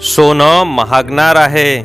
सोनं महागणार आहे.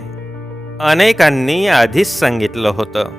अनेकांनी आधीच सांगितलं होतं.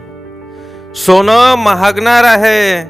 सोनं महागणार आहे.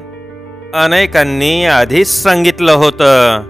अनेकांनी आधीच सांगितलं होतं.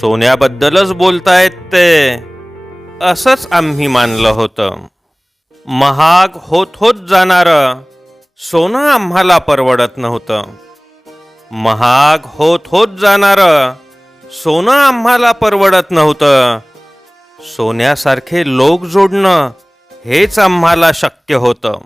सोन्याबद्दलच बोलतायत ते. असंच आम्ही मानलं होतं. महाग होत होत जाणारं. सोनं आम्हाला परवडत नव्हतं. महाग होत होत जाणारं. सोनं आम्हाला परवडत नव्हतं. सोन्यासारखे लोक जोडणं हेच आम्हाला शक्य होतं.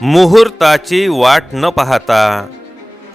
मुहूर्ताची वाट न पाहता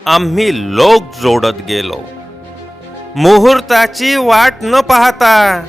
आम्ही लोक जोडत गेलो. मुहूर्ताची वाट न पाहता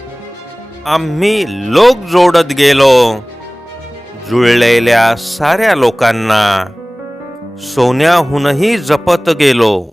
आम्ही लोक जोडत गेलो. जुळलेल्या साऱ्या लोकांना सोन्याहूनही जपत गेलो.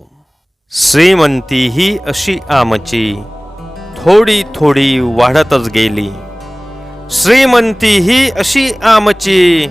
श्रीमंती ही अशी आमची थोडी थोडी वाढतच गेली. श्रीमंती ही अशी आमची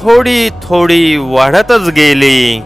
थोडी थोडी वाढतच गेली.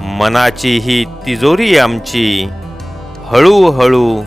मनाची ही तिजोरी आमची हळूहळू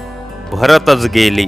भरतच गेली.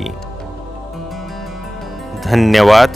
धन्यवाद.